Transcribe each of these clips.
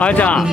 あれちゃん、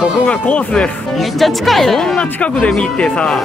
ここがコースです。めっちゃ近いこねんな近くで見てさ、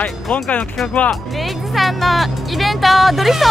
はい、今回の企画は、レイジさんのイベントドリフト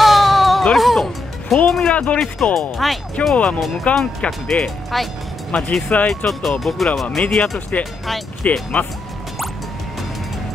ドリフト。フォーミュラドリフト。はい今日はもう無観客で、はいまあ実際ちょっと僕らはメディアとしてはい来てます。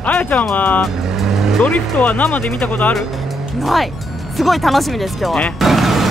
あやちゃんは、ドリフトは生で見たことある？はいすごい楽しみです今日は、ね。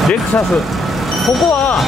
レクサス。ここは、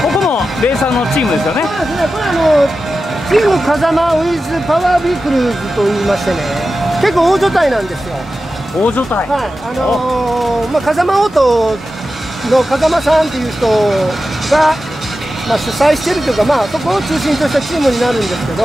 ここもレーサーのチームですよね。そうですね、これあのチーム風間ウィズパワービークルーズと言いましてね、結構大所帯なんですよ。大所帯。はい、あのーまあ風間オートの風間さんっていう人がまあ主催してるというか、まあそこを中心としたチームになるんですけど。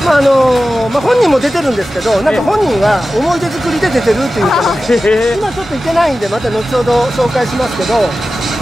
まああのーまあ、本人も出てるんですけど、なんか本人は思い出作りで出てるっていう 今ちょっと行けないんで、また後ほど紹介しますけど、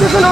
でその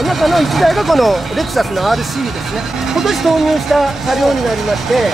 お中の1台がこのレクサスの RC ですね、今年投入した車両になりまして、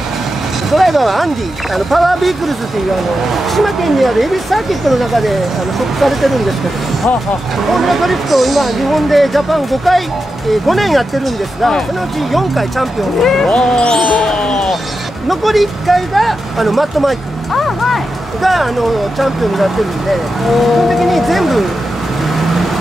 ドライバーはアンディ、あのパワービークルズというあの福島県にあるエビスサーキットの中であのされてるんですけど、はあはあ。フォーミュラドリフトを今、日本でジャパン5回、えー5年やってるんですが、そのうち4回チャンピオンで、おー残り1回があのマットマイク。あはい。があのチャンピオンになってるんで、基本的に全部、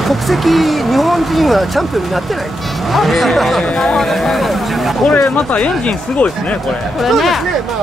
国籍、日本人はチャンピオンになってない、これまたエンジンすごいですねこれ。これそうですねね、まあ、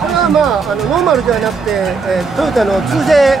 これは、まあ、あのノーマルではなくて、えートヨタの 2J、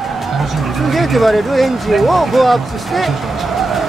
2J と呼ばれるエンジンをボアアップして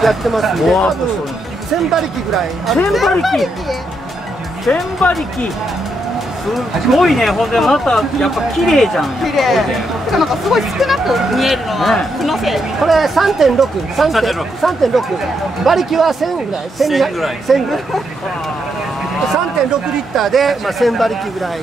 やってますんで、ゴー。アッ多分1000馬力ぐらいある千馬力。千馬力すごいねほんでまたやっぱ綺麗じゃん。綺麗。てかなんかすごい少なく見えるのは気のせいこれ3.6、3.6、馬力は1000ぐらい、1000ぐらい、1000ぐらい。3.6リッターで、まあ、1000馬力ぐらい。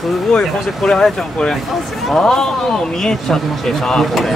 すごいほんでこれあやちゃんこれ。アームも見えちゃってさこれ。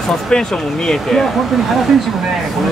サスペンションも見えて。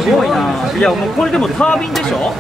すごいな。いやもうこれでもタービンでしょ？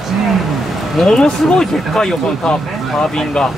ものすごいでっかいよこのタータービンが。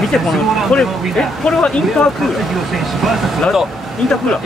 見てこのこれえこれはインタークーラー？ラインタークーラー？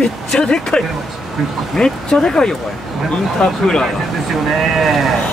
めっちゃでかいめっちゃでかいよこれ。インタークーラーが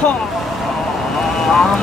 はあ。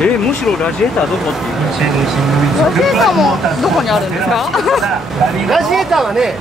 えむしろラジエーターどこっていう？ラジエーターもどこにあるんですか？ラジエーターはね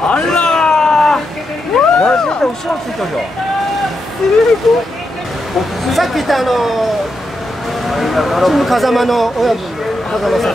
あ らーラジエーついてるよさっき言ったあのチーム風間の親分風間さん。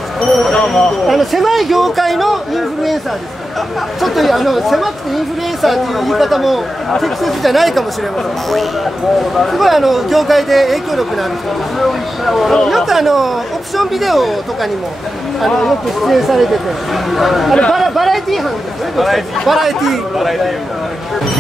あの狭い業界のインフルエンサーです。からちょっとあの狭くてインフルエンサーっていう言い方も適切じゃないかもしれません。すごいあの業界で影響力のある人。ですよくあのオプションビデオとかにもあのよく出演されてて。あのバラバラエティー班ですね。バラエティ。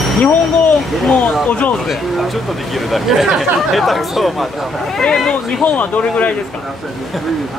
ー日本語もお上手で。ちょっとできるだけ。下手くそまだ。えもう日本はどれぐらいですか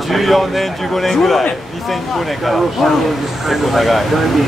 ？14年15年ぐらい。2005年から。結構長い。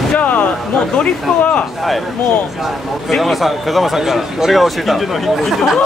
じゃあもうドリフトは、はい。もう風間さん風間さんから。俺が教えた。の近所の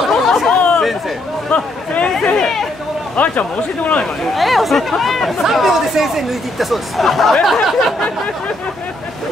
先先生。あ先生あいちゃんも教えてもらわないかねえ教えてもらえ3秒で先生抜いていったそうです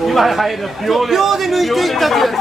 今入る秒で秒で抜いていったっていうや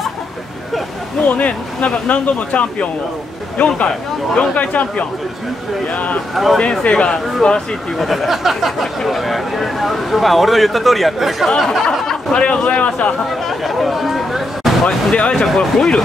つもうねなんか何度もチャンピオンを4回4回チャンピオンいや先生が素晴らしいっていうことでまあ俺の言った通りやってるからありがとうございました。はい、で、あやちゃん、これホイール、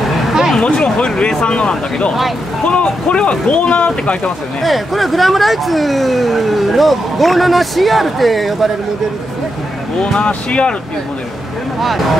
もちろんホイールレーサーのなんだけど、このこれは57って書いてますよね。ええ、これはグラムライツの 57CR って呼ばれるモデルですね。57CR っていうモデル。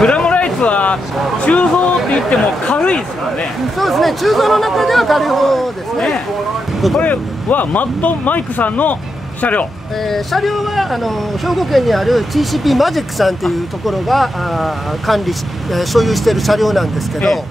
グラムライツは鋳造って言っても軽いですよね。そうですね。鋳造の中では軽い方ですね。ね、これはマッドマイクさんの車両。えー車両はあの兵庫県にある TCP マジックさんというところがあー管理し、えー所有している車両なんですけど、え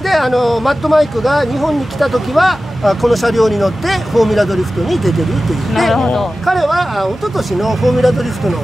え。であのマットマイクが日本に来た時はあこの車両に乗ってフォーミュラドリフトに出てるっていう。なるほど。彼はあ一昨年のフォーミュラドリフトの、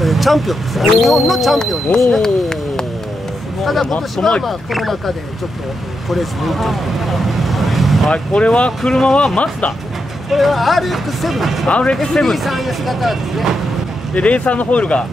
えーチャンピオンです。日本のチャンピオンおですね。おただ今年は、まあ、コロナ禍でちょっと来れずに。はいこれは車はマツダこれは RX7 です、RX7 FD3S 型ですね。でレーサーのホイールが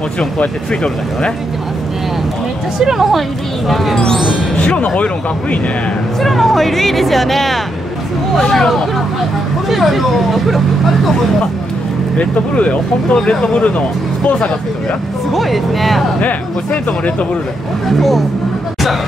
もちろんこうやってついとるんだけどね。ついてますねめっちゃ白のホイールいいな。白のホイールもかっこいいね。白のホイールいいですよね。すごい黒黒これはあのあると思いますレッドブルーだよ本当レッドブルーのスポンサーがついてるよすごいですねねこれテントもレッドブルーだよそう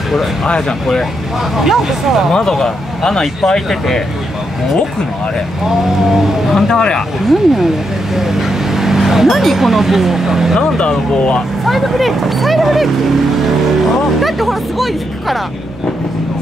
これあやちゃんこれなんかさ窓が穴いっぱい開いててもう奥のあれ。なんだあれ何なの何この棒？なんだあの棒は？サイドブレーキ。サイドブレーキ。だってほらすごい引くから。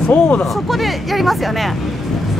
そうだ。そこでやりますよね。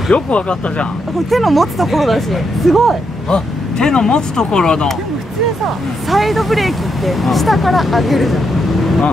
よくわかったじゃん。これ手の持つところだし。すごい。あ手の持つところの。でも普通さサイドブレーキって下から上げるじゃん。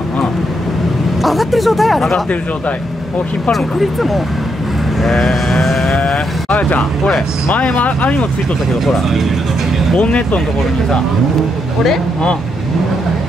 うんうん。上がってる状態あれが。上がってる状態。こう引っ張るのか。直立も。へえあやちゃんこれ。前もあれにもついとったけどほら。ボンネットのところにさ。俺？う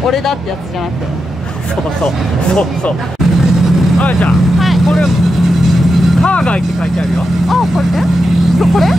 俺だってやつじゃなくて。んそうそう。そうそう。あやちゃんはい。これカーガイって書いてあるよ。あこれ？えこれ？うん。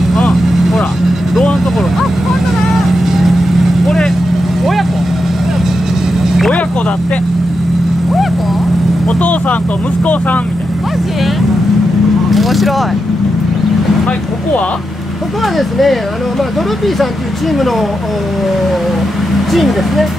ほらドアのところ。にあ本当だ。これ親子？親子だって。親子？お父さんと息子さんみたいマジ？面白い。なはいここは？ここはですねあの、まあ、ドルピーさんというチームのチームですね。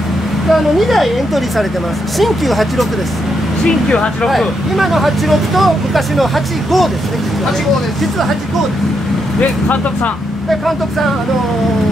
であの2台エントリーされてます。新旧86です、新旧86、はい、今の86と昔の85ですね実はね。85です。実は85です。で監督さん。で監督さん、あの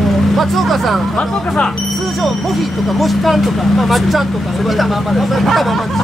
ー松岡さん、あの松岡さん通常、モヒとかモヒカンとか、まあ、まっちゃんとか、見たまんまです、見たまんまです、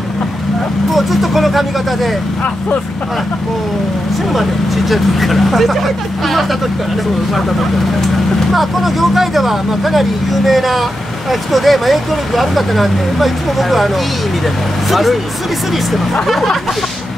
もうずっとこの髪型で、あそうですかはいもう死ぬまで、ちっちゃい時から、ちっちゃい時生まれた時からね、そう生まれた時から、まあ、この業界では、まあ、かなり有名な人で、まあ、影響力がある方なんで、まあ、いつも僕はあのいい意味でも、スリスリしてます。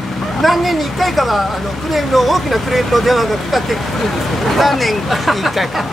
何年に1回かはあのクレームの大きなクレームの電話がかかってくるんですけど何年に1回か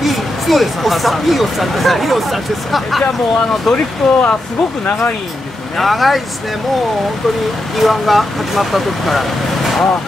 いいいいおっさん。いいおっさんですいいおっさんです。じゃあもうあのドリフトはすごく長いんですよね。長いですね、もう本当に D1 が始まった時から、あ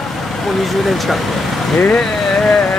もう20年近く。え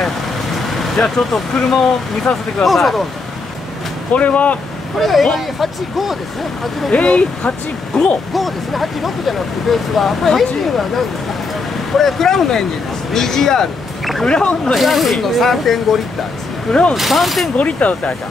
えじゃあちょっと車を見させてください。これはこれが A85 ですね。86 A85 の5ですね。86じゃなくてベースは。これエンジンは何ですか？これクラウンのエンジンです。BGR。クラウンのエンジン？ンの3.5リッターです。クラウン3.5リッターだってあれじゃん。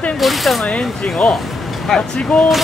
3.5リッターのエンジンをはい。85の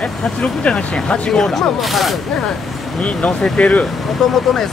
え？86じゃなくて85だ。まあまあそうですね。はい。に乗せてる。もともとね、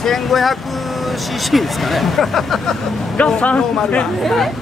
1500cc ですかね。がノーマルは。3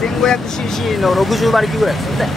1500cc の60馬力ぐらいですよね。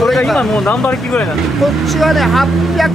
これが今もう何馬力ぐらいなんですかこっちはね、800、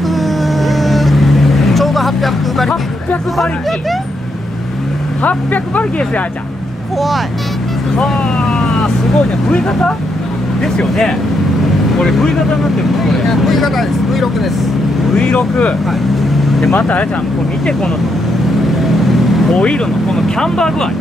ちょうど800馬力。800馬力800馬力ですよあやちゃん怖いはあすごいね V 型ですよねこれ V 型になってるのこれ V 型です。V6 です。V6、でまたあやちゃんこれ見てこのホイールのこのキャンバー具合。も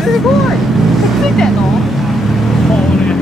すごい。ついてんの？うね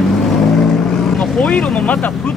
ホイールもまた太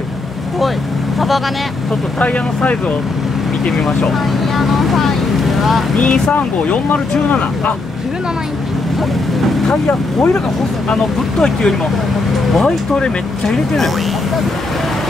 い。すごい。幅がね。ちょっとタイヤのサイズを見てみましょう。タイヤのサイズは？2354017あ17インチ。タイヤホイールが細あのぶっといっていうよりもワイトレめっちゃ入れてる。よ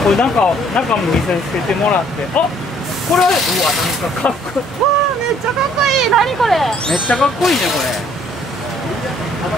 これなんか中も見せてもらって。あこれ。はうわなんかかっこいい。わあめっちゃかっこいい。何これ。めっちゃかっこいいねこれ。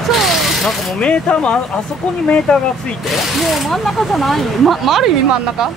超なんかもうメーターもああそこにメーターがついて。もう真ん中じゃない。ま、まある意味真ん中？あ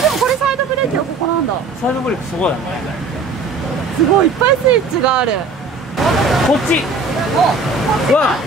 でもこれサイドブレーキはここなんだ。サイドブレーキすごいだね。すごい。いっぱいスイッチがある。こっち。おは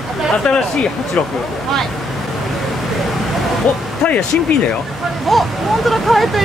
新しい86はい。おタイヤ新品だよ。お本当だ変えてる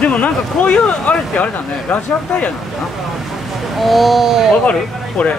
でもなんかこういうあれってあれだねラジアルタイヤなんだな。おおわかる？これ。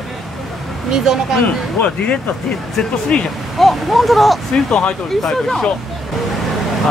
溝の感じ、うん。ほらディレッター Z3 じゃん。あ本当だ。スイフトン入っとるタイプ一一緒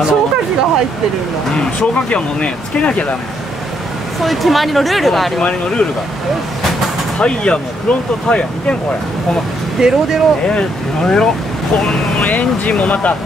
消火器が入ってるんだ。うん消火器はもうねつけなきゃダメ。そういう決まりのルールがある。決まりのルールがタイヤもフロントタイヤ。見てんこれ。この。デロデロ。えー、デロデロ。このエンジンもまたす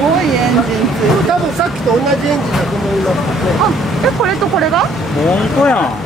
ごいエンジンつい。て多分さっきと同じエンジンだと思いますあえこれとこれが？本当やん。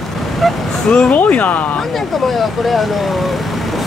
すごいな。何年か前はこれあの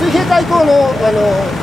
水平対向のあの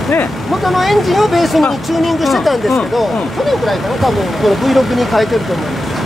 ね。元のエンジンをベースにチューニングしてたんですけど、うんうんうん。去年くらいかな多分この V6 に変えてると思います。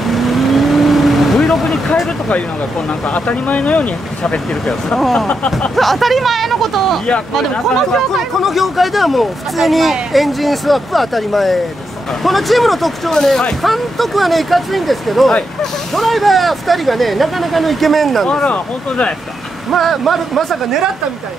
Vlog に変えるとかいうのがこうなんか当たり前のように喋ってるけどさ。当たり前のこと。いやまあでもこの業界この業界ではもう普通にエンジンスワップは当たり前ですこのチームの特徴はね、はい。監督はねいかついんですけど、はい。ドライバー2人がねなかなかのイケメンなんです。あら本当じゃないですか。まあまるまさか狙ったみたい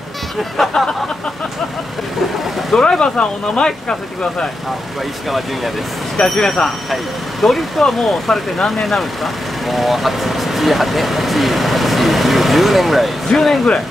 ドライバーさんお名前聞かせてください。あ僕は石川純也です。石川純也さん。はい。ドリフトはもうされて何年になるんですか？もう8、7、8、8、10年ぐらい。です10年ぐらい。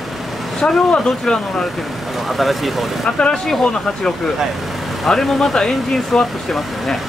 車両はどちら乗られてるんですあの新しい方です。か新しい方の86、はいあれもまたエンジンスワップしてますよね。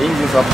エンジンスワップ。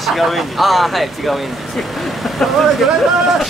違うエンジンああはい違うエンジン。おいドライバー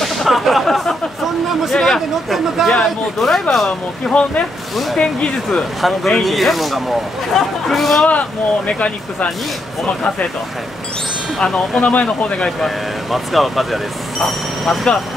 そんなも知らんで乗ってんのかい。やもうドライバーはもう基本ね運転技術。ハンドルがもう。車はもうメカニックさんにお任せと、あのお名前の方お願いします。えー松川和也です。松川さん。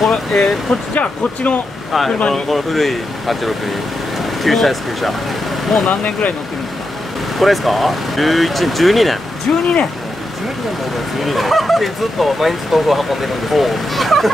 これ、えー、こっちじゃあこっちのはいこ車に、のこの古い86に旧車です旧車もう何年ぐらい乗ってるんですか？これですか？11 12年。12年。でずっと毎日豆腐を運んでるんです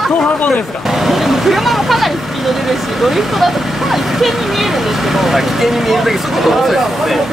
東運んでですか？でも車もかなりスピード出るしドリフトだとかなり危険に見えるんですけど。危険に見えるだけ速度が遅いですもんね。よ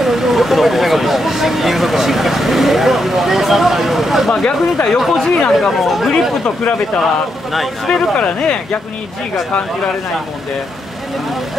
く乗ってなんかもう減速なまあ逆に言ったら横 G なんかもグリップと比べたらない。滑るからね逆に G が感じられないもんで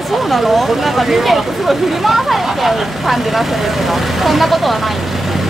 そうなの？なんか見てるとすごい振り回されちゃう感じがするけど。そんなことはない。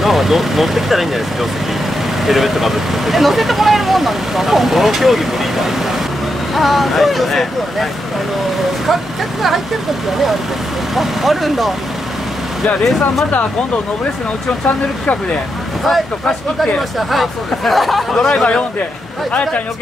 なんかの乗ってきたらいいんじゃないですか定石ヘルメットかぶって。え乗せてもらえるもんなんですか？今こ回の競技無理だ。ああそういうのね。僕はね、あの客が入ってる時はねあるんですよ。ああるんだ。じゃあレイさんまた今度ノブレスのうちのチャンネル企画ではい。と貸し切ってわかりましたはい。ドライバー読んではい。あやちゃん横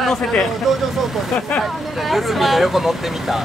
に乗せてはい。走行ですはい。ルルミの横乗ってみた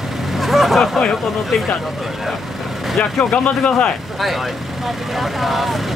横乗ってみたじゃあ今日頑張ってください。はい。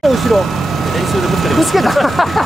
後ろ練習でぶつかりぶつけたすい。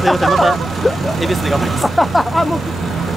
ませんまた恵比寿で頑張りますあもう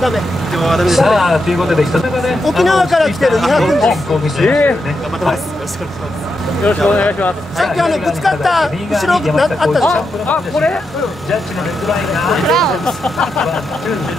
ダメ。今日はダメ。ですさあということで一つ沖縄から来てる伊波君ですこう見せてね頑張ってますよろしくお願い。しますよろしくお願いします。さっきあのぶつかった後ろなあったでしょ？あこれ？ジャッジのレッドラインが。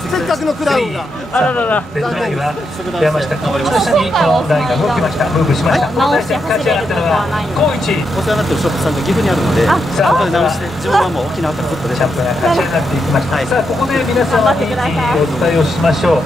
せっかくのクラウンが。あらららレッドラインは山下君の下にこのラインが動きました。ムーブしましたこの対戦勝ち上がった。のは高一お世話になってるショップさんが岐阜にあるので、さあ。で直して、自分はもう沖縄からずっと出シャンプーが勝ち上がっていきました、さあここで皆様にお伝えをしましょう。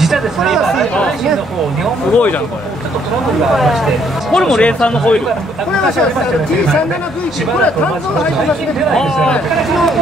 実はですね今配信の方日本すごいじゃんこれ。ちょっとトラブルがありましてこれもレイさんのホイールこれはそうです。あの T37V これは肝臓が入ってますねうちの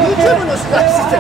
YouTube の取材して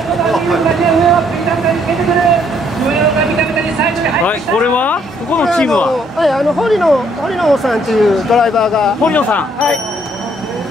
はいこれは？ここのチームは？はいあの堀野堀野さんというドライバーが。堀野さん。はい。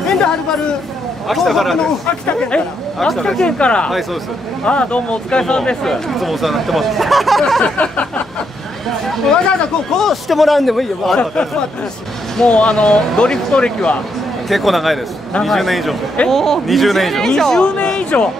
遠路はるばる秋田からです秋田県かえら秋田県から、はいそうです。いああどうもお疲れ様です。つもお世話になってます。わざわざこうこうしてもらうんでもいいよ。もうもうあのドリフト歴は？結構長いです。長い。20年以上。え？おー20年以上。20年以上。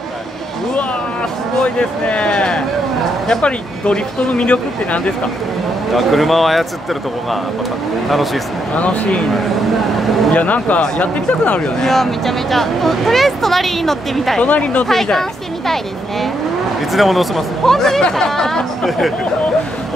うわーすごいですね。やっぱりドリフトの魅力って何ですか？車を操ってるとこがやっぱ楽しいですね。楽しいいやなんかやってみたくなるよいねやめちゃめちゃ。ととりあえず隣に乗ってみたい。隣に乗ってみたい。体感してみたいですね。いつでも乗せます本当ですか？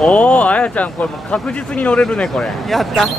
おおあやちゃんこれもう確実に乗れるねこれ。やった。な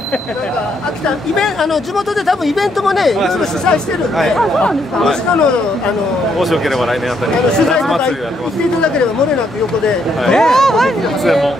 んか秋田イベンあの地元で多分イベントもねいろいろ主催してるんで、はい。あそうなんですか？もしあのあのもしよければ来年あたりあの取材とか夏祭りやってます。行っていただければ漏れなく横で、はい。おーマジでいつでも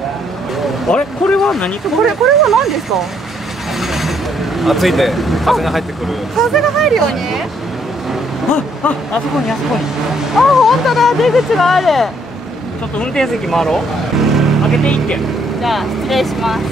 あれ？これは何？ここれ？これは何ですか？暑いんで風が入ってくる。風が入るようにあああそこにあそこに。あ本当だ。出口がある。ちょっと運転席回ろう。開けていって。じゃあ失礼します。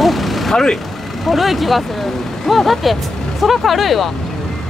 お軽い。軽い気がする。わだって空軽いわ。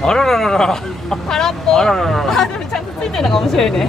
あらららら。空っぽ。あららららあ でもちゃんとついてるのが面白いね。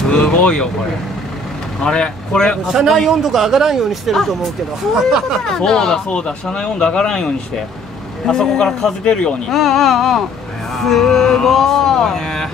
すごいよこれあれこれ車内温度が上がらんようにしてると思うけど。そういうことなんだ。そうだそうだ。車内温度上がらんようにしてあそこから風出るように。うんうんうん。すごい。ね。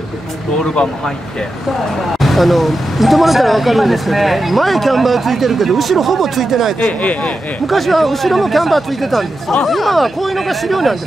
ロールバーも入ってあの見てもらったら分かるんですけどね。前キャンバーついてるけど後ろほぼついてないです昔は後ろもキャンバーついてたんですよ。今はこういうのが主流なんです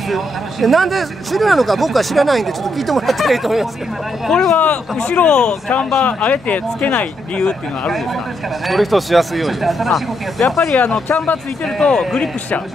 でなんで主流なのか僕は知らないんでちょっと聞いてもらったらいいと思います。けどこれは後ろキャンバーあえてつけない理由っていうのはあるんですか？ドリフトしやすいように。やっぱりあのキャンバーついてるとグリップしちゃう。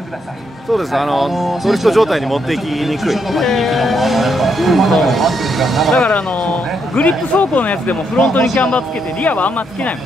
そうです。あのドリフト状態に持っていきにくい。だからあのグリップ走行のやつでもフロントにキャンバーつけてリアはあんまつけないもん。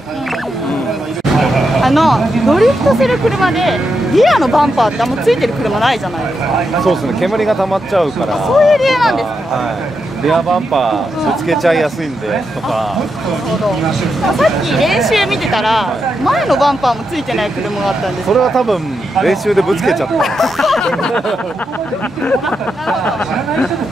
あのドリフトする車でリアのバンパーってあんまついてる車ないじゃないですか。そうですね。煙が溜まっちゃうから。そういう理由なんですか？はいレアバンパーぶつけちゃいやすいんでとか。さっき練習見てたら前のバンパーもついてない車があったんです。それは多分練習でぶつけちゃった。後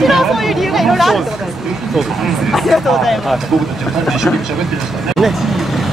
ろはそういう理由がいろいろあるってことですね。そうですありがとうございます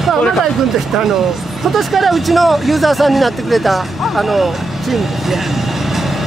まあ、永井君としてあの今年からうちのユーザーさんになってくれたあのチームですね。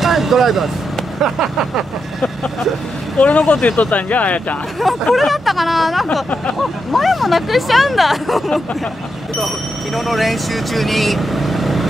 はいドライバーです 俺のこと言っとったんじゃんあやちゃん。これだったかな？なんかあ前もなくしちゃうんだ。と思って昨日の練習中に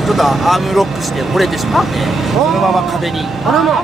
ちょっとアームロックして折れてしまってそのまま壁にあらま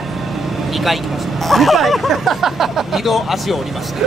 2回行きました。2 度足を折りました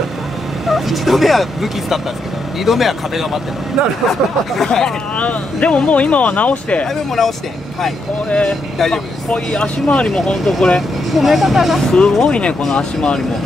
1度目は無傷だったんですけど2度目は壁が待ってた。なるほど。あーでももう今は直して。だい。ぶもう直して。はい。これ大丈夫です。こいい足回りも本当これ。褒め方がすごいねこの足回りも。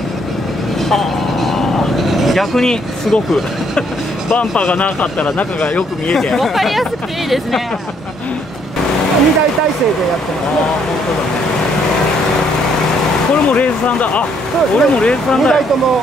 はあ逆にすごく。バンパーがなかったら中がよく見えて。分かりやすくていいですね。2台体制でやってます。ね。これもレーズさんだ。あ俺もレーズさん2だ台とも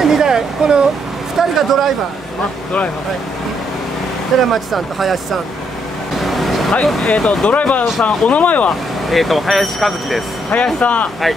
で2台この2人がドライバーあドライバー寺町さん。と林さん。はいえーとドライバーさん。お名前はえっ、と林和樹です林さん。はい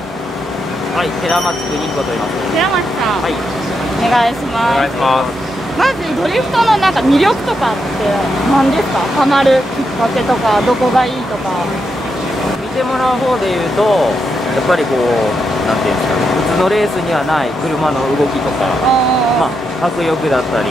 はい、寺町邦彦と言います。寺町さん、はい、お願いしますしますまずドリフトのなん。か魅力とかって何ですかハマるきっかけとかどこがいいとか見てもらう方で言うと、やっぱりこう、なんていうんですかね、普通のレースにはない車の動きとか、まああ、迫力だったり、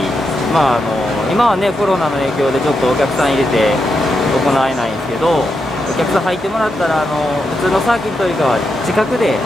まあ、あの今はね、コロナの影響でちょっとお客さん入れて行えないんですけど、お客さん入ってもらったら、あの普通のサーキットよりかは近くで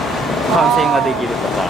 観戦ができるとか、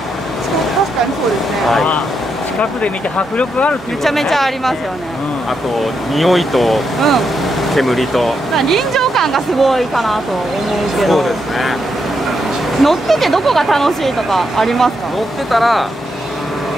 確かにそうですね、はあ近くで見て迫力があるっていうめちゃめちゃありますよね。うん。あと匂いとうん。煙と。臨場感がすごいかなと思うけど。そうですね乗っててどこが楽しいとかありますか？乗ってたら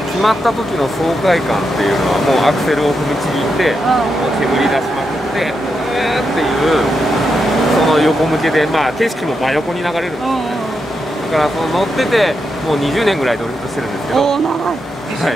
決まった時の爽快感っていうのはもうアクセルを踏みちぎって、もう煙出しまくってうーっていうその横向けでまあ景色も真横に流れるんです。うんうんだからその乗っててもう20年ぐらいドリフトしてるんですけど、長い。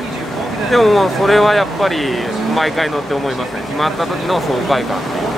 い、でももうそれはやっぱり毎回乗って思いますね。決まった時の爽快感っていう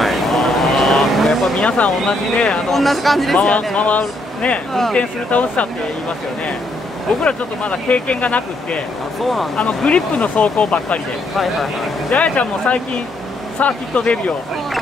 はい。やっぱ皆さん同じねあの同じ感じですよね。回回るねうん。運転する楽しさって言いますよね。僕らちょっとまだ経験がなくってあそうなんあのグリップの走行ばっかりで。はいはいはい。であやちゃんも最近サーキットデビューを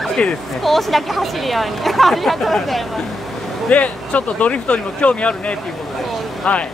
してですね。少しだけ走るように。ありがとうございます。でちょっとドリフトにも興味あるねっていうことで。はい。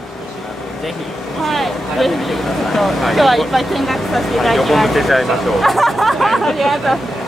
ぜひ。はい。ぜひ。ちょっと今日はいっぱい見学させていただき横ます。向けちゃいましょう。ありがとう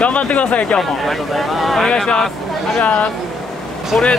頑張ってください今日も。ありがとうございます。お願いします。ありがとうございますこれ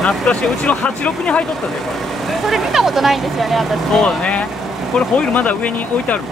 懐かしい。うちの86に入っとったんだよこれ。それ見たことないんですよね私そうだね。これホイールまだ上に置いてあるの？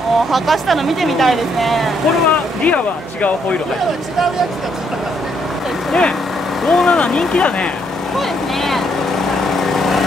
もう履かしたの見てみたいですね。これはリアは違うホイール入ってる。違うやつがついてますね。ね57人気だね。そうですね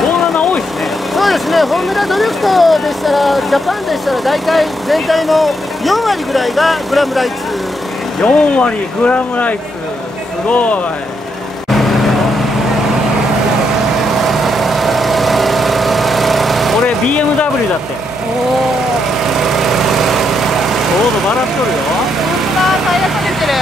57多いですね。そうですね。ホンダドリフトでしたらジャパンでしたら大体全体の4割ぐらいがグラムライツ。4割グラムライツ。すごい。これ BMW だって。おおちょうどバラっとるよ。本当だタイヤかけてる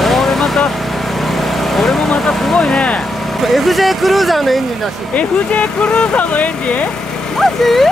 これまたこれもまたすごいね FJ クルーザーのエンジンらし。い FJ クルーザーのエンジン？マジ？え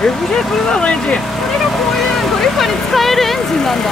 え？FJ クルーザーのエンジン？これがこういうドリフトに使えるエンジンなんだ。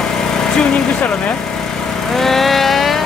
チューニングしたらね。へえ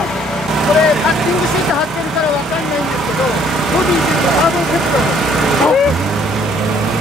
これパッキングシート貼ってるからわかんないんですけどボディっていうとカーボンケプラ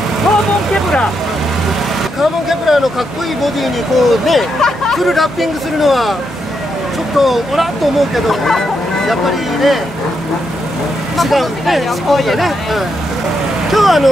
ーカーボンケブラカーボンケプラーのかっこいいボディにこうねフルラッピングするのはちょっとおらっと思うけど やっぱりねまあ違うこの世界ではね。こうん。今日あの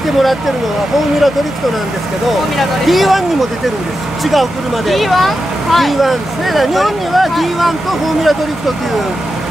来てもらってるのはフォーミュラドリフトなんですけどフォーミュラドリフ D1 にも出てるんです。違う車で。D1 はい。D1 ですね。日本には D1 とフォーミュラドリフトっていう、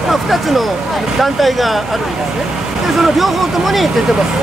まあ、2つの団体があるんですね。でその両方ともに出てます。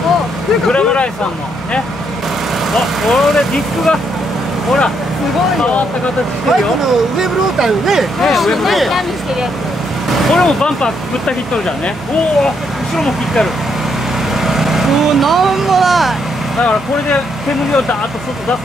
おグラムライさんのね。あこれディスクがほらすごい変わよった形してるよ。のウェブローターね。ねウェブね。何してるやつこれもバンパーぶった切っとるじゃんね。おお後ろも切ってある。もうなんもない。だからこれで煙をダーッと外出すんだも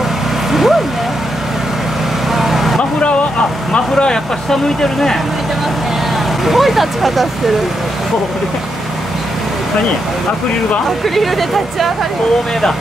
うすごいね。マフラーはあマフラーやっぱ下向いてるね。向いてますね。すごい立ち方してる。こ れ何？アクリル板？アクリルで立ち上がり。透明だ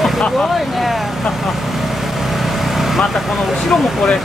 いね。またこの後ろもこれす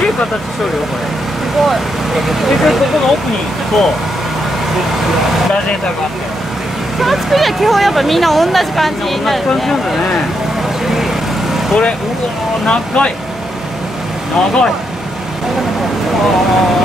げえ形しとるよこれ。すごい。でここの奥にこう。ラジエーターがあって。その作りは基本やっぱみんな同じ感じになる同じ感じなんだね。ねこれうおー長い。長い。こ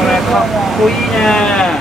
れかっこいいね。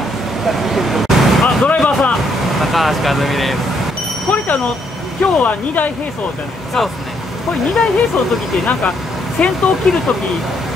あドライバーさん。高橋和美です。これってあの今日は2台並走じゃないですかそうですね。これ2台並走の時ってなんか先頭切る時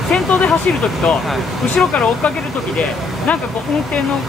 先頭で走る時と、い。後ろから追っかける時でなんかこう運転の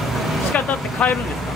仕方って変えるんですか？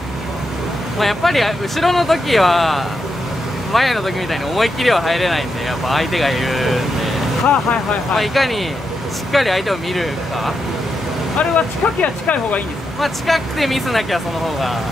まあ、やっぱり後ろの時は前の時みたいに思いっきりは入れないんでやっぱ相手がいるんで、はいはいはい。まあ、いかにしっかり相手を見るか、あれは近ければ近い方がいいんですか？まあ、近くてミスなきゃその方が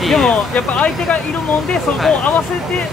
でもやっぱ相手がいるもんでそこを合わせて、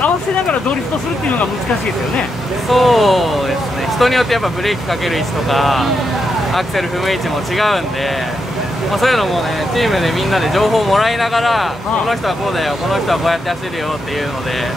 合わせながらドリフトするっていうのが難しいですよね。そうですね。人によってやっぱブレーキかける位置とかアクセル踏む位置も違うんで、まあ、そういうのもねチームでみんなで情報をもらいながらこの人はこうだよこの人はこうやって走るよっていうので、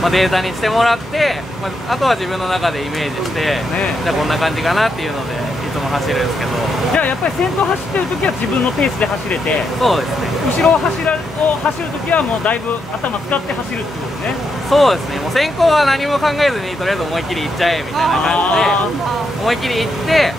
まあ、データにしてもらって、まあ、あとは自分の中でイメージして、じゃあこんな感じかなっていうのでいつも走るんですけどじゃあやっぱり先頭走ってる時は自分のペースで走れてそうですね。後ろを走らを走る時はもうだいぶ頭使って走るってことね。そうですね。もう先行は何も考えずにとりあえず思いっきり行っちゃえみたいな感じで思いっきり行って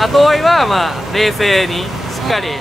後追いはまあ冷静にしっかり。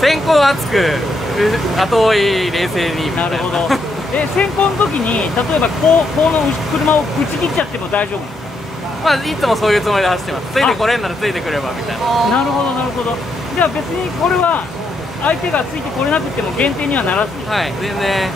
先行熱くう後追い冷静にみたな。いるなほど。え先行の時に例えばこうこの車を打ち切っちゃっても大丈夫まあいつもそういうつもりで走ってます。ついてこれんならついてくればみたいな。なるほどなるほど。じゃあ別にこれは相手がついてこれなくても減点にはならず。にはい全然。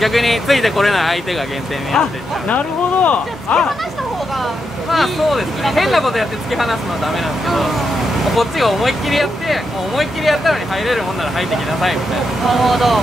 逆についてこれない相手が減点になあって。なるほど。じあゃあ突き放した方がまあそうですね。変なことやって突き放すのはダメなんですけど、もうこっちが思いっきりやってもう思いっきりやったのに入れるもんなら入ってきなさいみたいな。なるほど。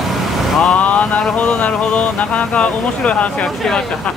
あーなるほどなるほど。なかなか面白い話が聞けました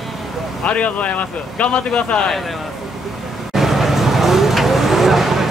ありがとうございます。頑張ってください。ありがとうございます。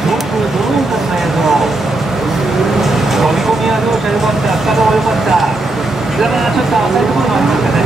上空ドローンとした映像飛び込みは両者良かった深田も良かった膝がちょっと浅いところもありましたね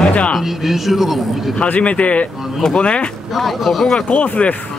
あいちゃん練習とかも見てて、初めてここねここがコースです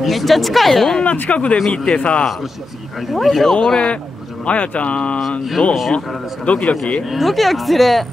めっちゃ近いね。こんな近くで見てさこれあやちゃんどう？ドキドキ？ドキドキする。だ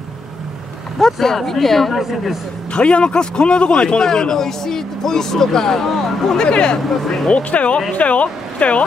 って見て。タイヤのカスこんなとこまで飛んでくるんだ。石小石とか。飛んでくる。お来たよ来たよ来たよ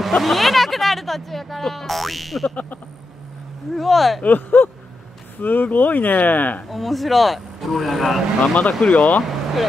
見えなくなる途中から。すごい。す すごいね。面白い。あまた来るよ。これ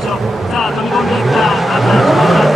さあ飛び込んでいった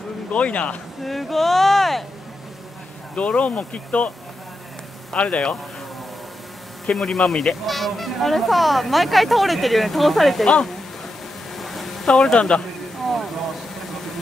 すごいなすごいドローンもきっとあれだよ煙まみれ。あれさ毎回倒れてるよね倒されてる。よね倒れたんだ。うん。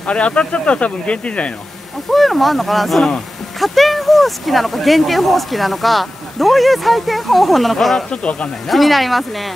あれ当たっちゃったら多分限定じゃないの？あそういうのもあるのかな、そのうん加点方式なのか減点方式なのかどういう採点方法なのかちょっとわかんないな。気になりますね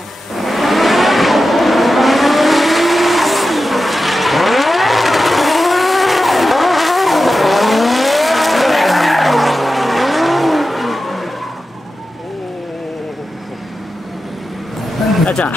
あちゃん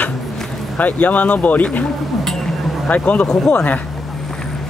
はい山登り。はい今度ここはね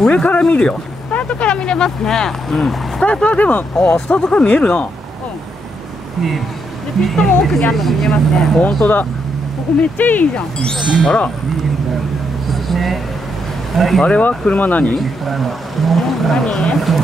上から見るよ。スタートから見れますね。うん。スタートはでもああスタートから見えるな。でピストも奥にあるのが見えますね。本当だ。ここめっちゃいいじゃん。あら。あれは？車何？何？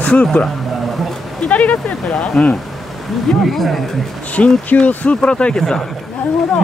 スープラ。左がスープだうん。新旧スープラ対決だなるほど。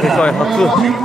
世界初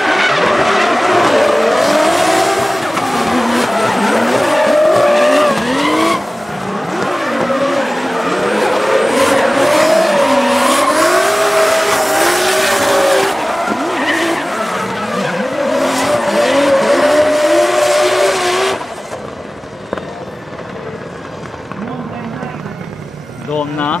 んな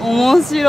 面白い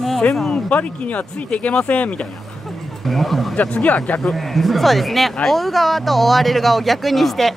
もうさ千馬力にはついていけませんみたいな。じゃあ次は逆。そうですね、はい。追う側と追われる側を逆にして、い や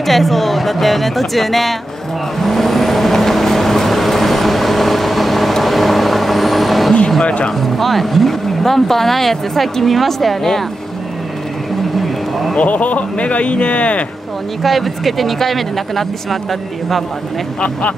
いちゃいそうだったよね途中ね。あやちゃん。はい。バンパーないやつさっき見ましたよね。おお目がいいね。そう2回ぶつけて2回目でなくなってしまったっていうバンパーのね。ああ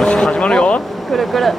よし始まるよ。くるくる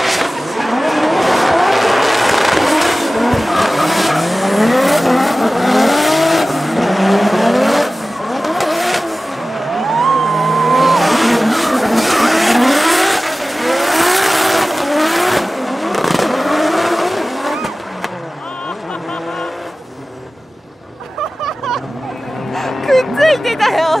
っついてたよ。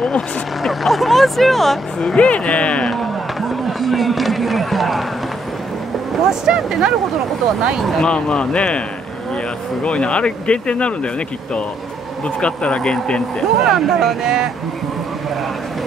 面白い。面白い。すげえね。バシャンってなるほどのことはないんだ、まあまあね。いやすごいな。あれ減点になるんだよねきっと。ぶつかったら減点って。どうなんだろうね。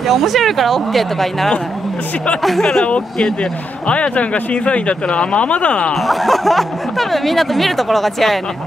いや面白いから OK とかにならない。面白いから OK って。あやちゃんが審査員だったらあまあまだな。多分みんなと見るところが違うよね。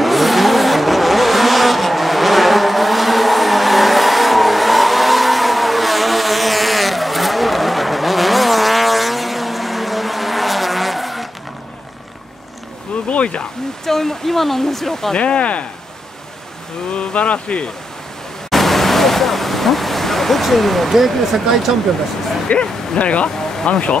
世界チャンピオンらしいです。え誰が？あの人？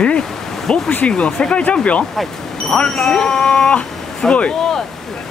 えボクシングの世界チャンピオン？はい。あらー。すごい。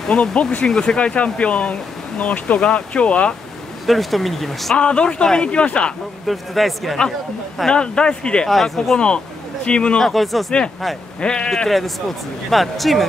このボクシング世界チャンピオンの人が今日は？ドリフト見に来ました。ああドルフト見に来ました、ドリフト大好きなんで。あ、な大好きで、あはいここのチームのあこれそうですね。はい。えグッドライドスポーツ。まあチーム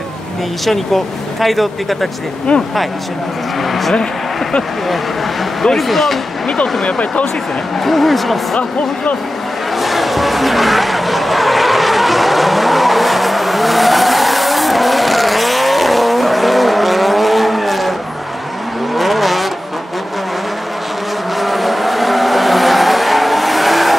に一緒にこう帯同っていう形で、はい一緒に。来さ ドリフト見とってもやっぱり楽しいですね。興奮しますあ興奮します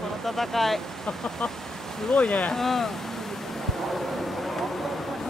この戦い。すごいね。う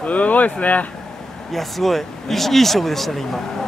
すごいですね。いやすごい。いいいい勝負でしたね今。